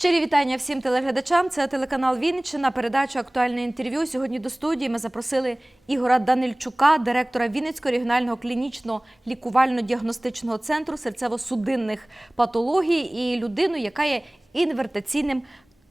Щирі вітання всім телеглядачам. Це телеканал Вінниччина. Передача актуальне інтерв'ю. Сьогодні до студії ми запросили Ігора Данильчука, директора Вінницького регіонального клінічного лікувально-діагностичного центру серцево-судинних патологій і людину, яка є інвертаційним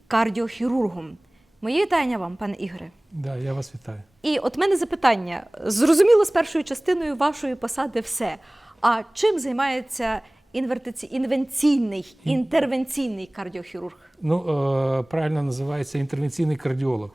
кардіохірургом. Мої вітання вам, пане Ігоре. Да, я вас вітаю. І от мене запитання. Зрозуміло, з першою частиною вашої посади все. А чим займається інвертаці... інвенційний, інтервенційний кардіохірург? Ну, е, правильно називається інтервенційний кардіолог.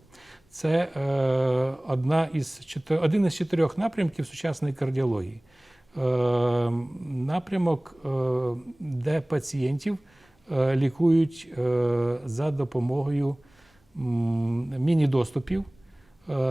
Це е, одна із один із чотирьох напрямків сучасної кардіології. Е, напрямок, е, де пацієнтів е, лікують е, за допомогою міні-доступів,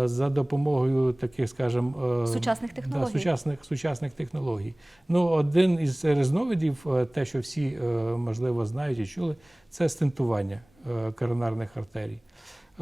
за допомогою таких, скажімо, е, Сучасних технологій. Да, сучасних, сучасних технологій. Ну, один із різновидів, е, те, що всі, е, можливо, знають і чули, це стентування е, коронарних артерій.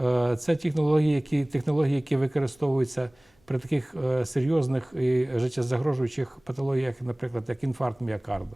Е, Це технології, які, технології, які використовуються при таких е, серйозних і життєзагрожуючих патологіях, наприклад, як інфаркт міокарда.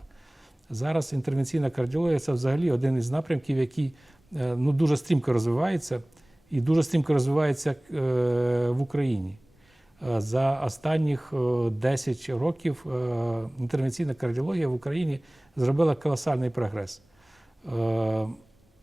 Зараз інтервенційна кардіологія це взагалі один із напрямків, який е, ну, дуже стрімко розвивається і дуже стрімко розвивається е, в Україні. Е, За останніх е, 10 років е, інтервенційна кардіологія в Україні зробила колосальний прогрес.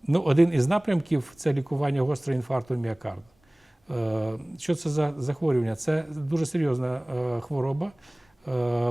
Ну, один із напрямків це лікування гострого інфаркту міокарда. Що це за захворювання? Це дуже серйозна хвороба,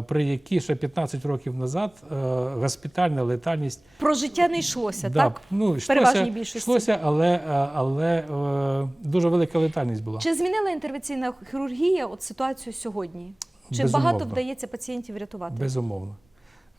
при якій ще 15 років назад е, госпітальна летальність Про життя не йшлося, да, так? ну, йшлося, більшості. йшлося, але, е, але е, дуже велика летальність була. Чи змінила інтервенційна хірургія от ситуацію сьогодні? Чи Безумовно. багато вдається пацієнтів рятувати? Безумовно.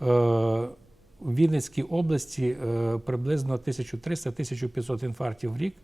Е, У Вінницькій області е, приблизно 1300-1500 інфарктів в рік.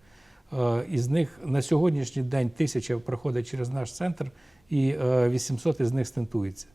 Е, Із них на сьогоднішній день тисяча проходить через наш центр, і е, 800 із них стентується.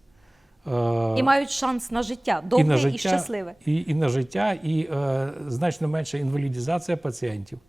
Е, І мають шанс на життя, довге і, щасливе. І, і на життя, і е, значно менша інвалідізація пацієнтів,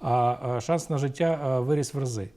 а е, шанс на життя е, виріс в рази.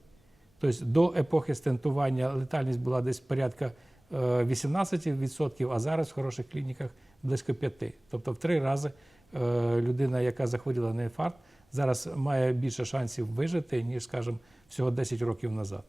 Тобто до епохи стентування летальність була десь порядка е, 18%, а зараз в хороших клініках близько 5%. Тобто в три рази е, людина, яка захворіла на інфаркт, зараз має більше шансів вижити, ніж, скажімо, всього 10 років назад.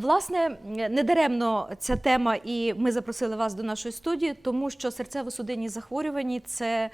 Власне, недаремно ця тема, і ми запросили вас до нашої студії, тому що серцево-судинні захворювання це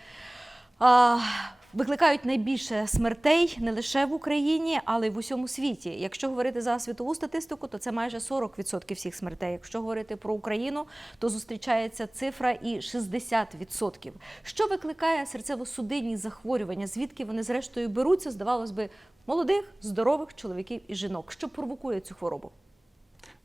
викликають найбільше смертей не лише в Україні, але й в усьому світі. Якщо говорити за світову статистику, то це майже 40% всіх смертей. Якщо говорити про Україну, то зустрічається цифра і 60%. Що викликає серцево-судинні захворювання? Звідки вони зрештою беруться? Здавалось би, молодих, здорових чоловіків і жінок. Що провокує цю хворобу?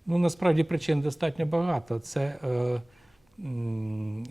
Ну, насправді причин достатньо багато. Це е,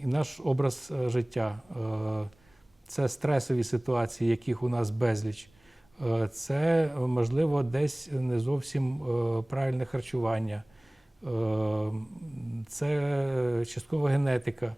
наш образ е, життя, е, це стресові ситуації, яких у нас безліч. Е, це, е, можливо, десь не зовсім е, правильне харчування. Це часткова генетика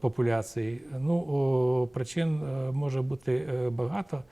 популяції. Ну, причин може бути багато.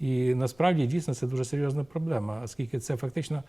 І насправді дійсно це дуже серйозна проблема, оскільки це фактично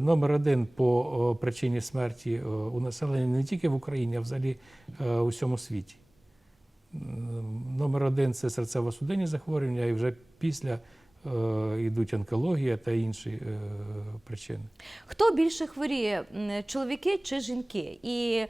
номер один по причині смерті у населення не тільки в Україні, а взагалі у всьому світі. Номер один це серцево-судинні захворювання, і вже після е, йдуть онкологія та інші е, причини. Хто більше хворіє, чоловіки чи жінки? І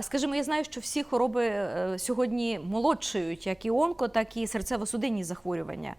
скажімо, я знаю, що всі хвороби е, сьогодні молодшають, як і онко, так і серцево-судинні захворювання.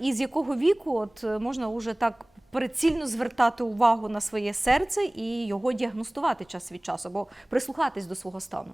І з якого віку от е, можна уже так прицільно звертати увагу на своє серце і його діагностувати час від часу, або прислухатись до свого стану?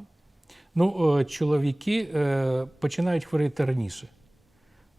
Ну, е, чоловіки е, починають хворіти раніше.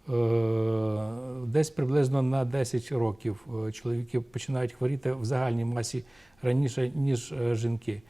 Е, Десь приблизно на 10 років чоловіки починають хворіти в загальній масі раніше, ніж жінки.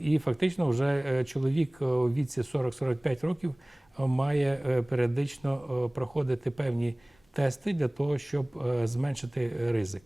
І фактично вже чоловік у віці 40-45 років має періодично проходити певні тести для того, щоб зменшити ризик.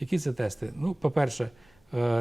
Які це тести? Ну, по-перше,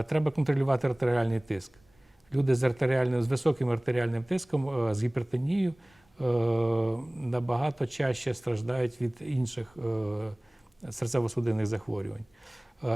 треба контролювати артеріальний тиск. Люди з артеріальним, з високим артеріальним тиском, е, з гіпертонією е, набагато чаще страждають від інших е, серцево-судинних захворювань.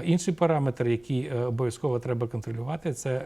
Інший параметр, який обов'язково треба контролювати, це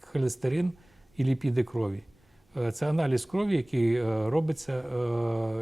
холестерин і ліпіди крові. Це аналіз крові, який робиться,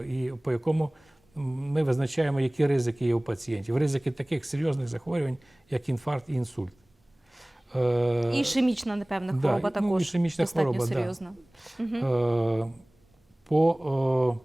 і по якому ми визначаємо, які ризики є у пацієнтів. Ризики таких серйозних захворювань, як інфаркт і інсульт. Е, І ішемічна, напевно, да, хвороба ну, також ішемічна достатньо хвороба, да. серйозна. Е, По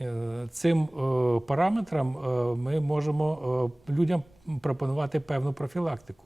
е, е, цим е, параметрам е, ми можемо е, людям пропонувати певну профілактику.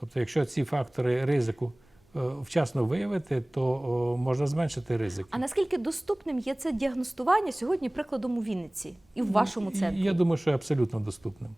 Тобто, якщо ці фактори ризику е, вчасно виявити, то е, можна зменшити ризики. А наскільки доступним є це діагностування сьогодні, прикладом у Вінниці і в вашому центрі? Я думаю, що абсолютно доступним.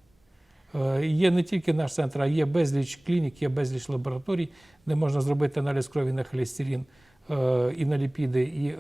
Е, Є не тільки наш центр, а є безліч клінік, є безліч лабораторій, де можна зробити аналіз крові на холестерин е, і на ліпіди, і е,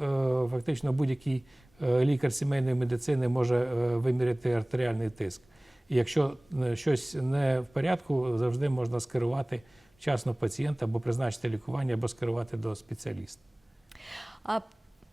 фактично будь-який лікар сімейної медицини може виміряти артеріальний тиск. Якщо щось не в порядку, завжди можна скерувати вчасно пацієнта або призначити лікування, або скерувати до спеціаліста.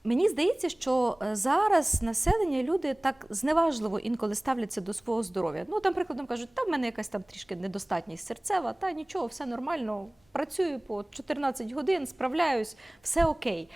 Мені здається, що е, зараз населення люди так зневажливо інколи ставляться до свого здоров'я. Ну там, прикладом кажуть, та в мене якась там трішки недостатність серцева, та нічого, все нормально. Працюю по 14 годин, справляюсь, все окей.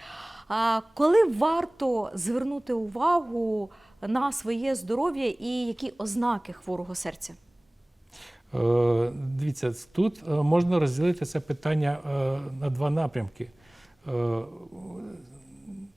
А коли варто звернути увагу на своє здоров'я і які ознаки хворого серця? Е, Дивіться, тут е, можна розділити це питання на два напрямки.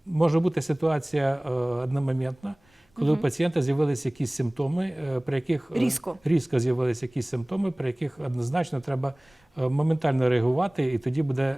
Може бути ситуація е, одномоментна, коли у пацієнта з'явилися якісь симптоми, е, при яких е, Різко. різко з'явилися якісь симптоми, при яких однозначно треба моментально реагувати, і тоді буде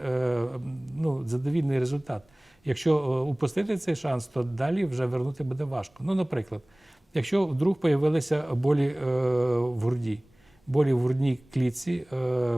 ну, задовільний результат. Якщо упустити цей шанс, то далі вже вернути буде важко. Ну, наприклад, якщо вдруг появилися болі в груді, болі в грудній клітці,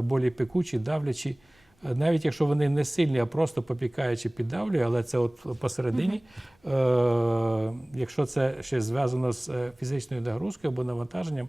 болі пекучі, давлячі, навіть якщо вони не сильні, а просто попікаючи піддавлює, але це от посередині, е, якщо це ще зв'язано з е, фізичною нагрузкою або навантаженням,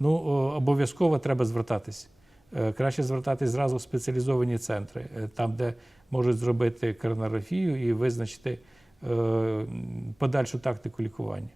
ну обов'язково треба звертатись. Е, Краще звертатись зразу в спеціалізовані центри, е, там, де можуть зробити коронарографію і визначити е, подальшу тактику лікування.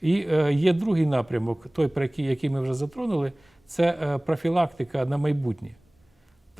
І е, є другий напрямок, той, про який, який ми вже затронули, це профілактика на майбутнє.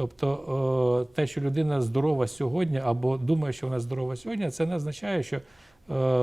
Тобто те, що людина здорова сьогодні або думає, що вона здорова сьогодні, це не означає, що е,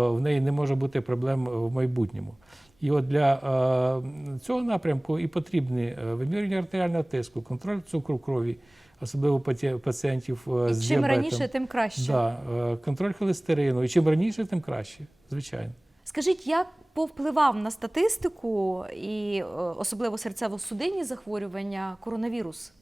в неї не може бути проблем в майбутньому. І от для е, цього напрямку і потрібні е, вимірювання артеріального тиску, контроль цукру крові, особливо пацієнтів з Чим діабетом. раніше, тим краще. Да, контроль холестерину. І чим раніше, тим краще, звичайно. Скажіть, як повпливав на статистику і особливо серцево-судинні захворювання коронавірус,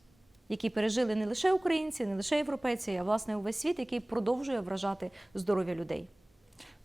які пережили не лише українці, не лише європейці, а власне увесь світ, який продовжує вражати здоров'я людей?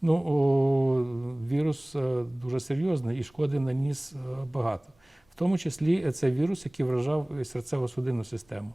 Ну, о, вірус е, дуже серйозний і шкоди наніс е, багато. В тому числі це вірус, який вражав серцево-судинну систему.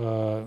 Е,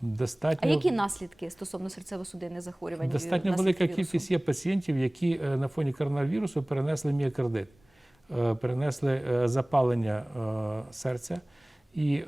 Достатньо, А які наслідки стосовно серцево-судинних захворювань? достатньо велика вірусу? кількість є пацієнтів, які е, на фоні коронавірусу перенесли міокардит, е, перенесли е, запалення е, серця. І е,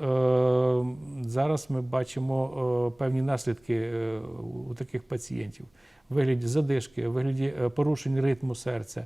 зараз ми бачимо е, певні наслідки е, у таких пацієнтів в вигляді задишки, в вигляді е, порушень ритму серця, е,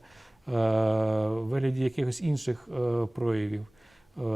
в вигляді якихось інших проявів.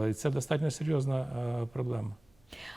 І Це достатньо серйозна проблема.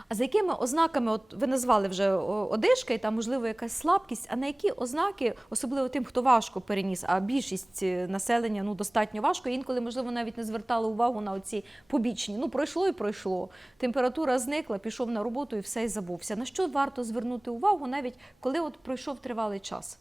А за якими ознаками, от ви назвали вже одишка, і там можливо якась слабкість, а на які ознаки, особливо тим, хто важко переніс, а більшість е, населення ну достатньо важко, інколи можливо навіть не звертали увагу на оці побічні. Ну пройшло і пройшло. Температура зникла, пішов на роботу і все і забувся. На що варто звернути увагу, навіть коли от пройшов тривалий час?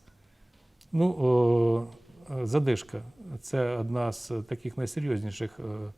Ну, о, е, задишка це одна з таких найсерйозніших е,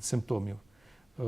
симптомів. Е,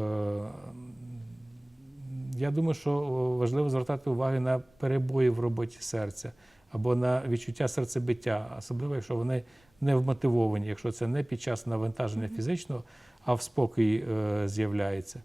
Я думаю, що важливо звертати увагу на перебої в роботі серця або на відчуття серцебиття, особливо якщо вони не вмотивовані, якщо це не під час навантаження фізичного, а в спокої е, з'являється.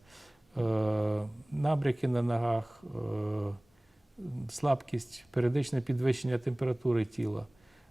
Е, Набряки на ногах, е, слабкість, періодичне підвищення температури тіла.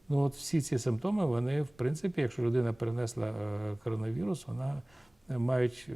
Ну, от всі ці симптоми, вони, в принципі, якщо людина перенесла е, коронавірус, вона е, мають е,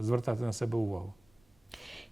звертати на себе увагу.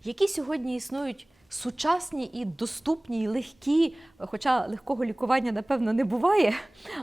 Які сьогодні існують сучасні і доступні, і легкі, хоча легкого лікування, напевно, не буває,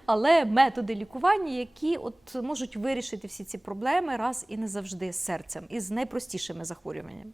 але методи лікування, які от можуть вирішити всі ці проблеми раз і не завжди з серцем, і з найпростішими захворюваннями.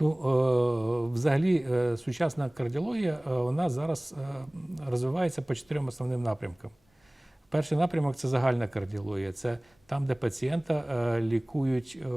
Ну, е, взагалі, е, сучасна кардіологія вона зараз розвивається по чотирьом основним напрямкам. Перший напрямок це загальна кардіологія. Це там, де пацієнта е, лікують е,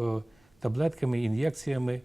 таблетками, ін'єкціями, е,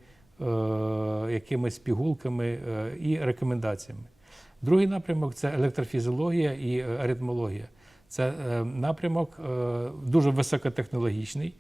якимись пігулками і рекомендаціями. Другий напрямок це електрофізіологія і аритмологія. Це напрямок дуже високотехнологічний,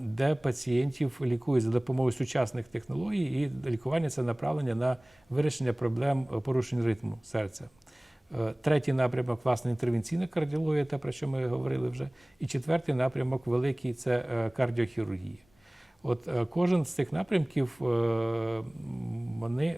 де пацієнтів лікують за допомогою сучасних технологій, і лікування це направлення на вирішення проблем порушень ритму серця. Е, Третій напрямок, власне, інтервенційна кардіологія, те, про що ми говорили вже. І четвертий напрямок великий це е, кардіохірургія. От е, кожен з цих напрямків вони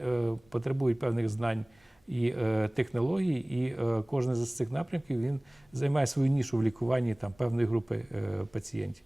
потребують певних знань і технологій, і кожен з цих напрямків він займає свою нішу в лікуванні там певної групи пацієнтів.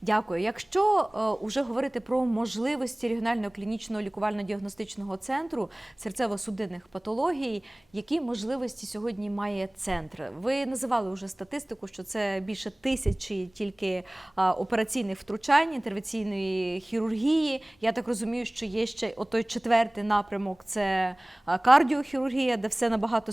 Дякую. Якщо е, говорити про можливості регіонального клінічного лікувально-діагностичного центру серцево-судинних патологій, які можливості сьогодні має центр? Ви називали вже статистику, що це більше тисячі тільки а, операційних втручань, інтервенційної хірургії. Я так розумію, що є ще отой четвертий напрямок це кардіохірургія, де все набагато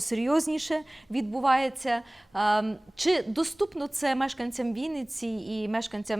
серйозніше відбувається. А, Чи доступно це мешканцям Вінниці і мешканцям е,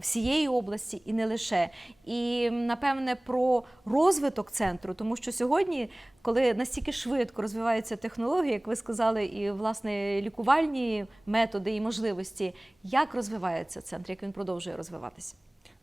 всієї області, і не лише? І напевне про розвиток центру, тому що сьогодні, коли настільки швидко розвиваються технології, як ви сказали, і власне лікувальні методи і можливості, як розвивається центр, як він продовжує розвиватися?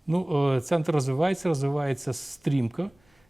Ну, е, центр розвивається, розвивається стрімко.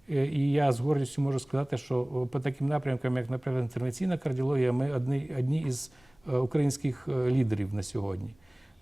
Е, І я з гордістю можу сказати, що по таким напрямкам, як, наприклад, інтервенційна кардіологія, ми одні, одні із е, українських е, лідерів на сьогодні.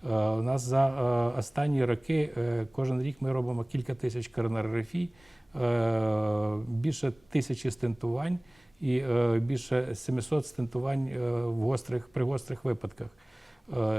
Е, У нас за е, останні роки е, кожен рік ми робимо кілька тисяч коронарографій, більше тисячі стентувань і більше 700 стентувань в гострих, при гострих випадках.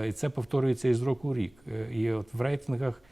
І це повторюється із року в рік. І от в рейтингах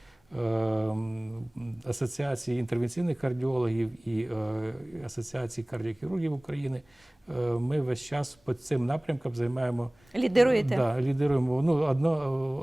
Асоціації інтервенційних кардіологів і е, Асоціації кардіохірургів України е, ми весь час по цим напрямкам займаємо Лідируєте? Да, лідируємо. Ну, одно,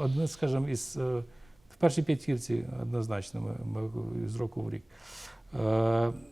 одне, скажімо, із е, в першій п'ятірці однозначно ми, ми з року в рік.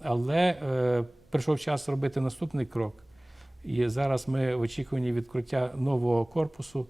Але прийшов час робити наступний крок. І зараз ми в очікуванні відкриття нового корпусу,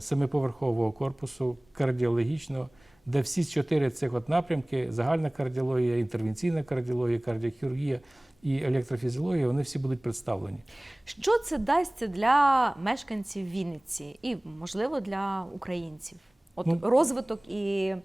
семиповерхового корпусу кардіологічного, де всі чотири цих от напрямки: загальна кардіологія, інтервенційна кардіологія, кардіохірургія і електрофізіологія, вони всі будуть представлені. Що це дасть для мешканців Вінниці і, можливо, для українців? От Ну, розвиток і е,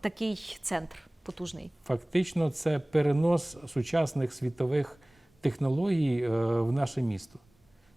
такий центр потужний. Фактично, це перенос сучасних світових технологій е, в наше місто.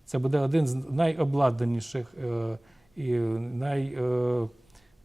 Це буде один з найобладнаніших е, і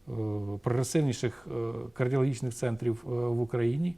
найпрогресивніших кардіологічних центрів е, в Україні.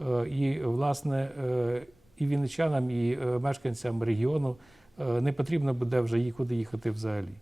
Е, І, власне, е, і вінничанам, і е, мешканцям регіону е, не потрібно буде вже нікуди їхати взагалі.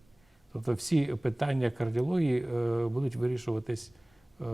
Тобто всі питання кардіології е, будуть вирішуватись е,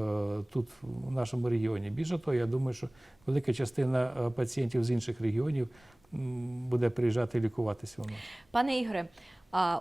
тут, у нашому регіоні. Більше того, я думаю, що велика частина е, пацієнтів з інших регіонів буде приїжджати лікуватися у нас. Пане Ігоре,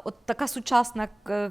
от така сучасна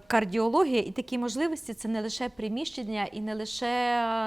кардіологія і такі можливості це не лише приміщення і не лише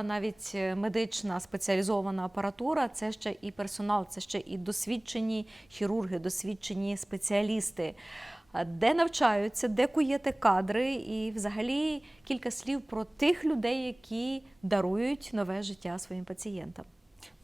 навіть е, медична спеціалізована апаратура, це ще і персонал, це ще і досвідчені хірурги, досвідчені спеціалісти. Де навчаються, де куєте кадри, і взагалі кілька слів про тих людей, які дарують нове життя своїм пацієнтам.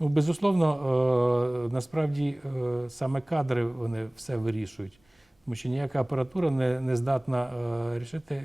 Ну, безусловно, е, насправді е, саме кадри вони все вирішують, тому що ніяка апаратура не, не здатна е, рішити.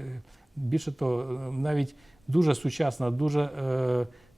Більше того, навіть дуже сучасна, дуже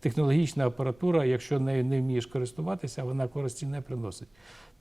технологічна апаратура, якщо нею не вмієш користуватися, вона користі не приносить.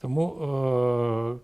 Тому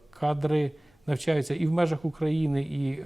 кадри навчаються і в межах України, і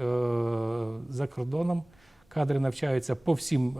за кордоном. Кадри навчаються по всім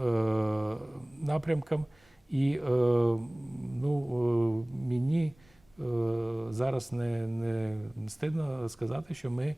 напрямкам. І е, ну, е, мені е, зараз не, не, стидно сказати, що ми е,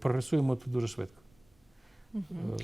прогресуємо тут дуже швидко.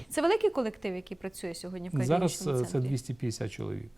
Це великий колектив, який працює сьогодні в Зараз кардіологічному е, це центрі. 250 чоловік.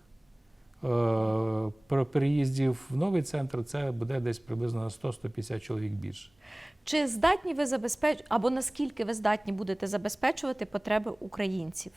Про переїздів в новий центр це буде десь приблизно на 100-150 чоловік більше. Чи здатні ви забезпечувати, або наскільки ви здатні будете забезпечувати потреби українців?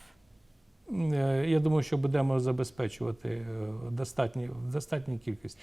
Е, я думаю, що будемо забезпечувати е, достатні, в достатній кількості.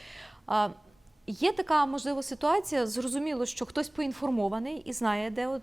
А, Є така можливо ситуація. Зрозуміло, що хтось поінформований і знає, де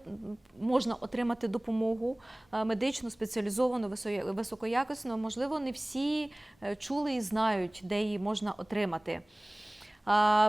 можна отримати допомогу е, медичну, спеціалізовану, високоякісну. Можливо, не всі чули і знають, де її можна отримати.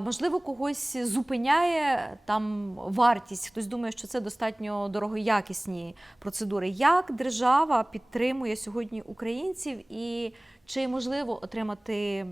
Можливо, когось зупиняє там вартість. Хтось думає, що це достатньо дорогоякісні процедури. Як держава підтримує сьогодні українців, і чи можливо отримати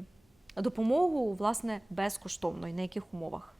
допомогу власне безкоштовно і на яких умовах?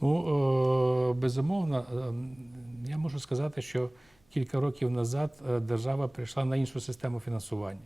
Ну, е, безумовно, е, я можу сказати, що кілька років назад е, держава прийшла на іншу систему фінансування.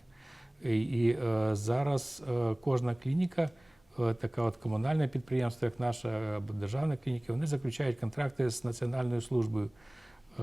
І, зараз кожна клініка, е, така от комунальне підприємство, як наша або державна клініка, вони заключають контракти з Національною службою, е,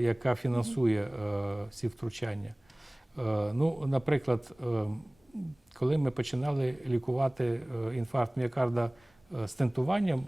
яка фінансує е, всі втручання. Ну, наприклад, коли ми починали лікувати інфаркт міокарда стентуванням,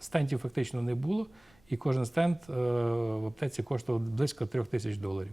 стентів фактично не було, і кожен стент в аптеці коштував близько трьох тисяч доларів.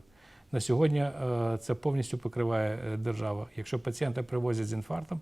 На сьогодні це повністю покриває держава. Якщо пацієнта привозять з інфарктом,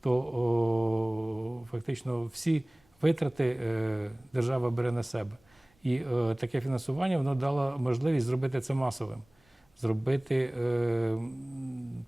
то о, фактично всі витрати е, держава бере на себе. І е, таке фінансування воно дало можливість зробити це масовим, зробити е,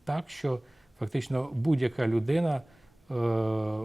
так, що фактично будь-яка людина е,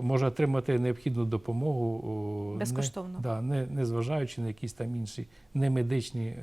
може отримати необхідну допомогу Безкоштовно. Не, да, не, не зважаючи на якісь там інші немедичні е,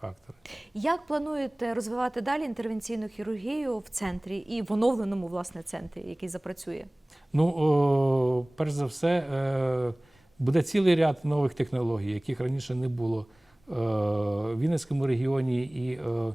фактори. Як плануєте розвивати далі інтервенційну хірургію в центрі і в оновленому власне центрі, який запрацює? Ну, о, перш за все, е, буде цілий ряд нових технологій, яких раніше не було е, в Вінницькому регіоні і е,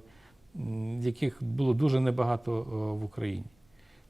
яких було дуже небагато е, в Україні.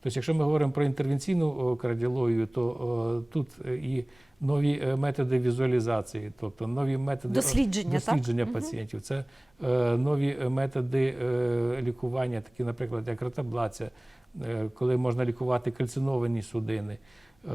Тобто, якщо ми говоримо про інтервенційну кардіологію, то е, тут е, і нові е, методи візуалізації, тобто нові методи Дослідження, дослідження так? Пацієнтів. Це е, нові методи е, лікування, такі, наприклад, як ротаблація, коли можна лікувати кальциновані судини.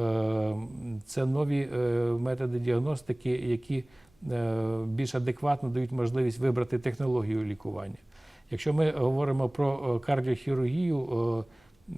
Е, це нові е, методи діагностики, які е, більш адекватно дають можливість вибрати технологію лікування. Якщо ми говоримо про е, кардіохірургію, е,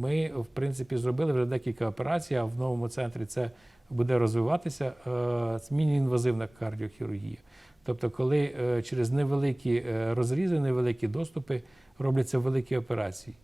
ми, в принципі, зробили вже декілька операцій, а в новому центрі це буде розвиватися. е, Це міні-інвазивна кардіохірургія. Тобто, коли е, через невеликі е, розрізи, невеликі доступи робляться великі операції.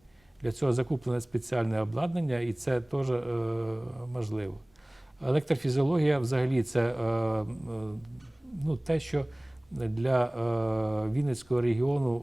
Для цього закуплене спеціальне обладнання, і це теж е, можливо. Електрофізіологія взагалі це е, е, ну, те, що для е, Вінницького регіону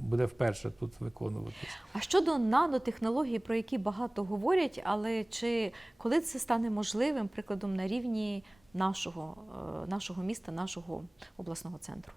буде вперше тут виконуватися. А щодо нанотехнологій, про які багато говорять, але чи коли це стане можливим, прикладом на рівні нашого, е, нашого міста, нашого обласного центру?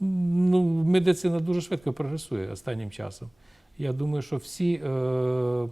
Ну, медицина дуже швидко прогресує останнім часом. Я думаю, що всі е,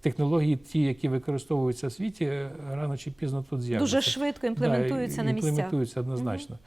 технології, ті, які використовуються в світі, е, рано чи пізно тут з'являться. Дуже швидко імплементуються Да, на місцях. Імплементуються однозначно.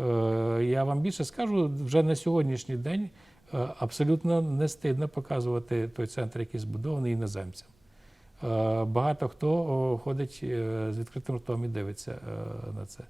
Е, Я вам більше скажу, вже на сьогоднішній день е, абсолютно не стидно показувати той центр, який збудований іноземцям. Е, Багато хто ходить з відкритим ртом і дивиться на це.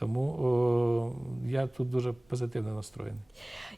Тому о, я тут дуже позитивно настроєний.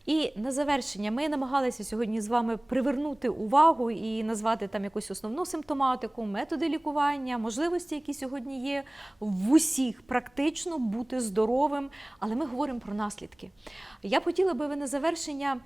І на завершення ми намагалися сьогодні з вами привернути увагу і назвати там якусь основну симптоматику, методи лікування, можливості, які сьогодні є в усіх практично бути здоровим. Але ми говоримо про наслідки. Я хотіла би ви на завершення.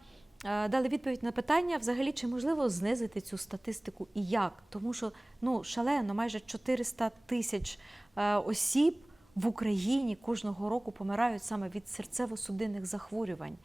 е, Дали відповідь на питання, взагалі, чи можливо знизити цю статистику і як? Тому що ну шалено, майже 400 тисяч е, осіб в Україні кожного року помирають саме від серцево-судинних захворювань.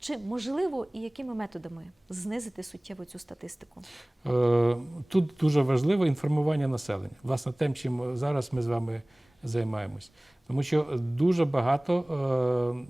Чи можливо і якими методами знизити суттєво цю статистику? Е, Тут дуже важливо інформування населення. Власне, тим, чим зараз ми з вами займаємось. Тому що дуже багато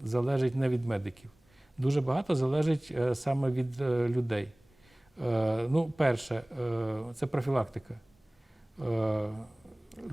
е, залежить не від медиків, дуже багато залежить е, саме від людей. Ну, перше, це профілактика.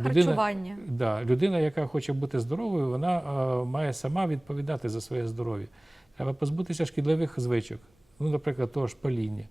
Харчування. Да, людина, яка хоче бути здоровою, вона е, має сама відповідати за своє здоров'я. Треба позбутися шкідливих звичок, ну, наприклад, того ж паління,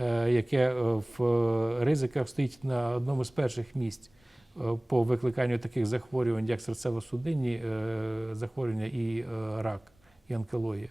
е, яке е, в е, ризиках стоїть на одному з перших місць е, по викликанню таких захворювань, як серцево-судинні е, захворювання і е, рак, і онкологія.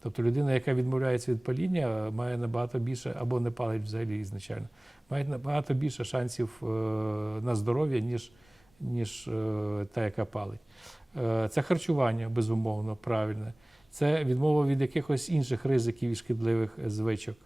Тобто людина, яка відмовляється від паління, має набагато більше або не палить взагалі ізначально, має набагато більше шансів е, на здоров'я, ніж, ніж е, та, яка палить. Е, Це харчування, безумовно, правильне. Це відмова від якихось інших ризиків і шкідливих звичок.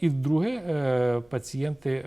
І друге, пацієнти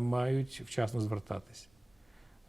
мають вчасно звертатись.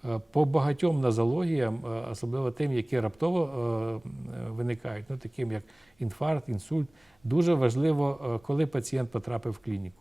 Е, По багатьом нозологіям, е, особливо тим, які раптово виникають, ну, таким як інфаркт, інсульт, дуже важливо, коли пацієнт потрапив в клініку.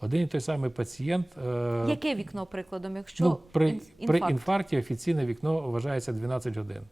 Один і той самий пацієнт. е, Яке вікно, прикладом, якщо ну, при, ін- при інфаркті офіційне вікно вважається 12 годин.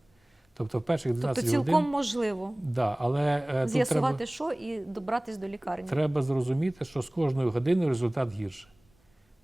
Тобто в перших 12 Тобто цілком годин. можливо Да, але е, тут треба, з'ясувати, що і добратись до лікарні. треба зрозуміти, що з кожною годиною результат гірше.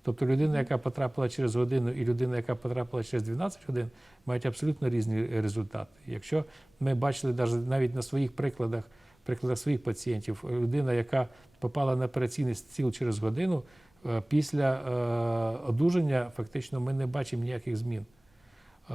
Тобто людина, яка потрапила через годину, і людина, яка потрапила через 12 годин, мають абсолютно різні результати. Якщо ми бачили навіть на своїх прикладах, прикладах своїх пацієнтів, людина, яка попала на операційний стіл через годину, е, після е, одужання фактично ми не бачимо ніяких змін.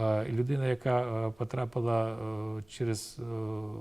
Е, Людина, яка е, потрапила е, через е,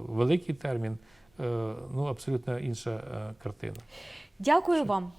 великий термін, е, ну абсолютно інша е, картина. Дякую вам.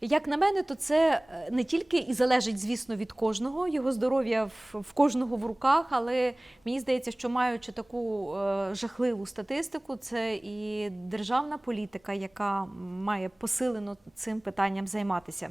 Як на мене, то це е, не тільки і залежить, звісно, від кожного, його здоров'я в, кожного в руках, але мені здається, що маючи таку е, жахливу статистику, це і державна політика, яка має посилено цим питанням займатися.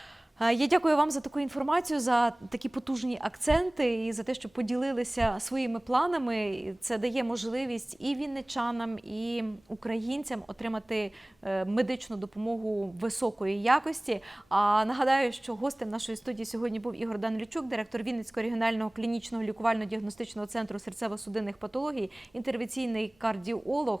Е, Я дякую вам за таку інформацію, за такі потужні акценти і за те, що поділилися своїми планами. Це дає можливість і вінничанам, і українцям отримати е, медичну допомогу високої якості. А нагадаю, що гостем нашої студії сьогодні був Ігор Данилючук, директор Вінницького регіонального клінічного лікувально-діагностичного центру серцево-судинних патологій, інтервенційний кардіолог.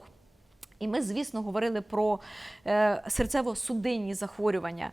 І ми, звісно, говорили про е, серцево-судинні захворювання.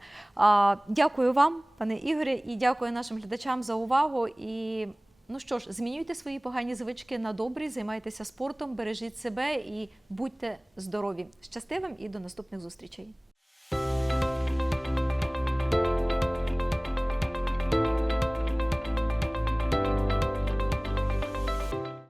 Дякую вам, пане Ігоре, і дякую нашим глядачам за увагу. І ну що ж, змінюйте свої погані звички на добрі, займайтеся спортом, бережіть себе і будьте здорові. Щасти і до наступних зустрічей.